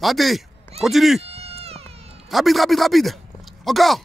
Raté. Continue. Rapide, rapide, rapide. Encore.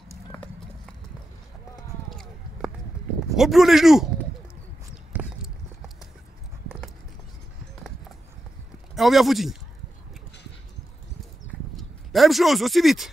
Haut les genoux. Et on revient à footing. La même chose, aussi vite.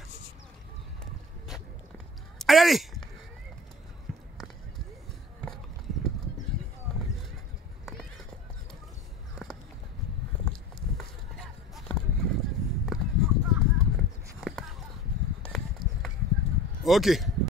Okay.